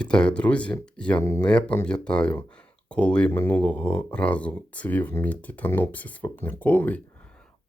Вітаю, друзі! Я не пам'ятаю, коли минулого разу цвів мій титанопсис вапняковий,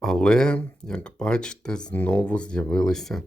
але, як бачите, знову з'явилися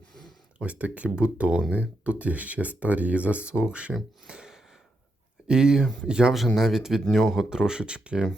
ось такі бутони. Тут є ще старі засохші. І я вже навіть від нього трошечки,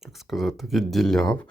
так сказати, відділяв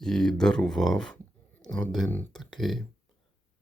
і дарував один такий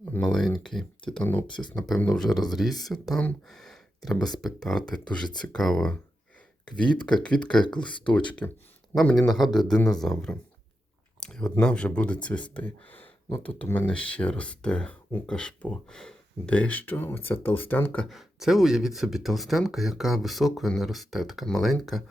маленький титанопсис. Напевно, вже розрісся там. Треба спитати, дуже цікава квітка, квітка як листочки. Вона мені нагадує динозавра. І одна вже буде цвісти. Ну тут у мене ще росте у кашпо дещо. Оця толстянка. Це уявіть собі толстянка, яка високою не росте. Така маленька,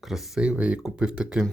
красива. Її купив таким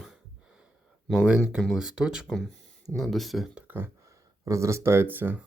маленьким листочком. Вона досі така розростається.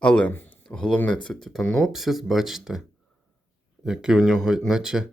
Але головне це титанопсис, бачите який у нього, наче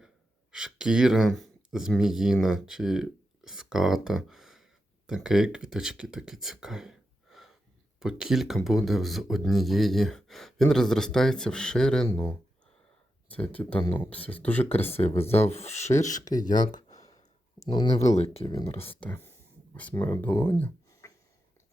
шкіра зміїна чи ската. Такі квіточки такі цікаві. По кілька буде з однієї. Він розростається в ширину. Це титанопсис. Дуже красивий. Завширшки, як ну, невеликий він росте. Ось моя долоня.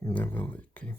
Невеликий.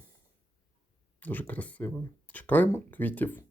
Дуже красивий. Чекаємо квітів.